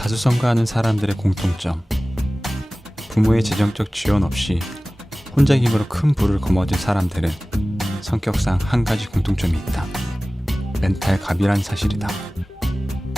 자수성가하는 사람들의 공통점. 부모의 재정적 지원 없이 혼자 힘으로 큰 부를 거머쥔 사람들은 성격상 한 가지 공통점이 있다. 멘탈 갑이란 사실이다.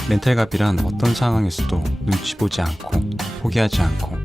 멘탈 갑이란 어떤 상황에서도 눈치 보지 않고 포기하지 않고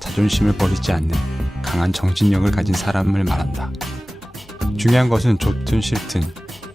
자존심을 버리지 않는 강한 정신력을 가진 사람을 말한다. 중요한 것은 좋든 싫든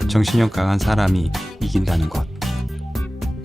정신력 강한 사람이 이긴다는 것.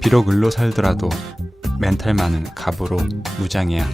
비록 을로 살더라도 멘탈만은 갑으로 무장해야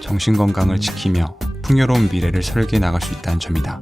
정신 건강을 지키며 풍요로운 미래를 설계해 나갈 수 있다는 점이다.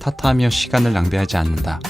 탓하며 시간을 낭비하지 않는다.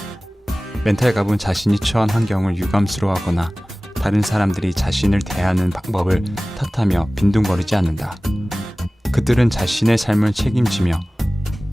멘탈 갑은 자신이 처한 환경을 유감스러워하거나 다른 사람들이 자신을 대하는 방법을 탓하며 빈둥거리지 않는다. 그들은 자신의 삶을 책임지며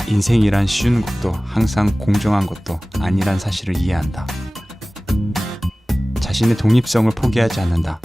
인생이란 쉬운 것도 항상 공정한 것도 아니란 사실을 이해한다. 자신의 독립성을 포기하지 않는다.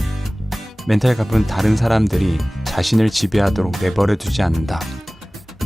멘탈 갑은 다른 사람들이 자신을 지배하도록 내버려 두지 않는다.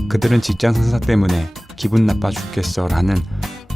그들은 직장 상사 때문에 기분 나빠 죽겠어 라는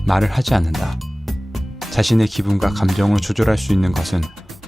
말을 하지 않는다. 자신의 기분과 감정을 조절할 수 있는 것은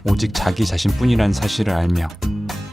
오직 자기 자신뿐이라는 사실을 알며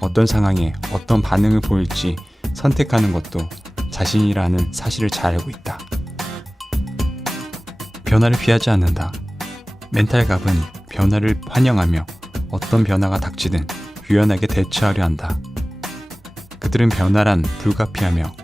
어떤 상황에 어떤 반응을 보일지 선택하는 것도 자신이라는 사실을 잘 알고 있다. 변화를 피하지 않는다. 멘탈 갑은 변화를 환영하며 어떤 변화가 닥치든 유연하게 대처하려 한다. 그들은 변화란 불가피하며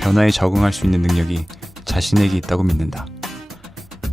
변화에 적응할 수 있는 능력이 자신에게 있다고 믿는다.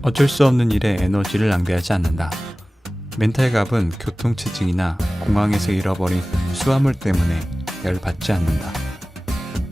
어쩔 수 없는 일에 에너지를 낭비하지 않는다. 멘탈 갑은 교통체증이나 공항에서 잃어버린 수화물 때문에 열받지 않는다.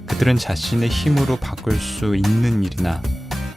그들은 자신의 힘으로 바꿀 수 있는 일이나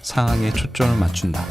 상황에 초점을 맞춘다.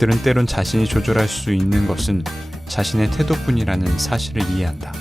그들은 때론 자신이 조절할 수 있는 것은 자신의 태도뿐이라는 사실을 이해한다.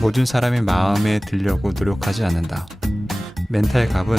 모든 사람의 마음에 들려고 노력하지 않는다. 멘탈 갑은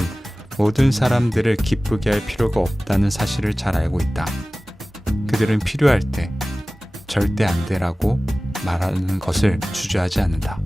모든 사람들을 기쁘게 할 필요가 없다는 사실을 잘 알고 있다. 그들은 필요할 때 절대 안 되라고 말하는 것을 주저하지 않는다.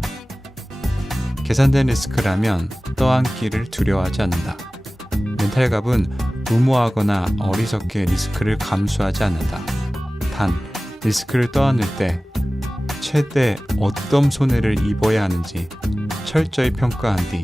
계산된 리스크라면 떠안기를 두려워하지 않는다. 멘탈 갑은 무모하거나 어리석게 리스크를 감수하지 않는다. 단, 리스크를 떠안을 때 최대 어떤 손해를 입어야 하는지 철저히 평가한 뒤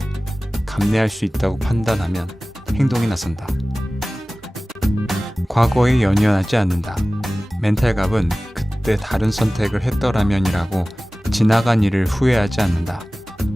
감내할 수 있다고 판단하면 행동에 나선다. 과거에 연연하지 않는다. 멘탈 갑은 그때 다른 선택을 했더라면이라고 지나간 일을 후회하지 않는다.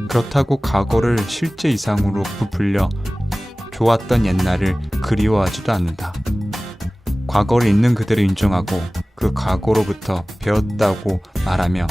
그렇다고 과거를 실제 이상으로 부풀려 좋았던 옛날을 그리워하지도 않는다. 과거를 있는 그대로 인정하고 그 과거로부터 배웠다고 말하며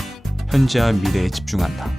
현재와 미래에 집중한다.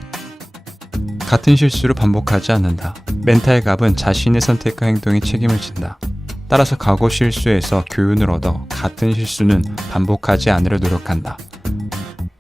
같은 실수를 반복하지 않는다. 멘탈 갑은 자신의 선택과 행동에 책임을 진다. 따라서 과거 실수에서 교훈을 얻어 같은 실수는 반복하지 않으려 노력한다.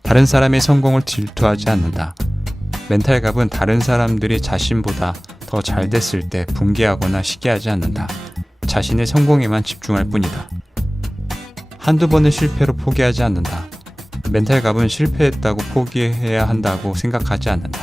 다른 사람의 성공을 질투하지 않는다. 멘탈 갑은 다른 사람들이 자신보다 더 잘 됐을 때 붕괴하거나 시기하지 않는다. 자신의 성공에만 집중할 뿐이다. 한두 번의 실패로 포기하지 않는다. 멘탈 갑은 실패했다고 포기해야 한다고 생각하지 않는다.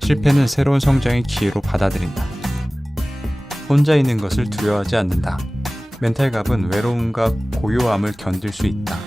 실패는 새로운 성장의 기회로 받아들인다. 혼자 있는 것을 두려워하지 않는다. 멘탈 갑은 외로움과 고요함을 견딜 수 있다.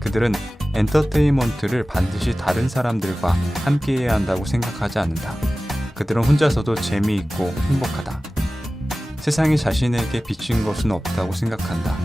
그들은 엔터테인먼트를 반드시 다른 사람들과 함께해야 한다고 생각하지 않는다. 그들은 혼자서도 재미있고 행복하다. 세상이 자신에게 비친 것은 없다고 생각한다.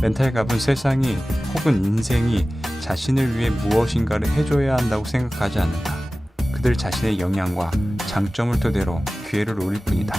멘탈 갑은 세상이 혹은 인생이 자신을 위해 무엇인가를 해줘야 한다고 생각하지 않는다. 그들 자신의 영향과 장점을 토대로 기회를 노릴 뿐이다.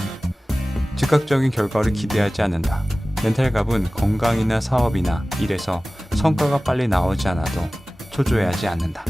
즉각적인 결과를 기대하지 않는다. 멘탈 갑은 건강이나 사업이나 일에서 성과가 빨리 나오지 않아도 초조해하지 않는다.